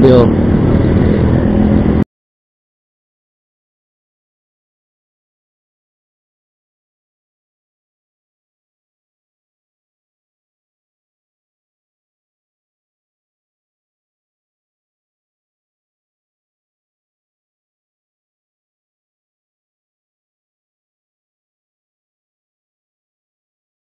六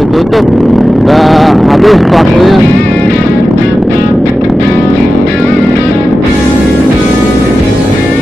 ditutup. Udah habis waktunya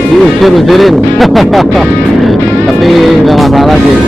diusir usirin tapi nggak masalah sih.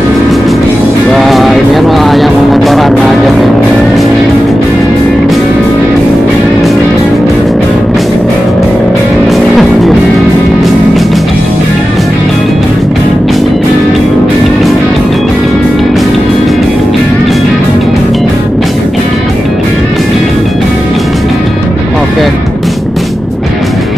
Wah, ini kan mah hanya mau motoran aja sih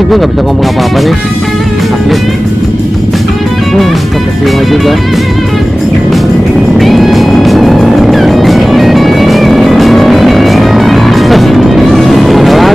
nih gue nggak bisa ngomong apa-apa nih. Asli hmm terkesima juga.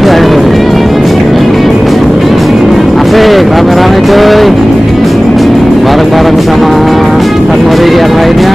Itu asik rame-rame cuy. Bareng-bareng sama San Mori yang lainnya.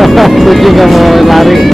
Aku juga nangyari.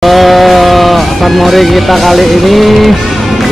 Eh, San Mori kita kali ini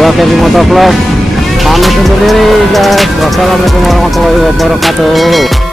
gua Kevin Motovlog pamit undur diri guys. Wassalamualaikum warahmatullahi wabarakatuh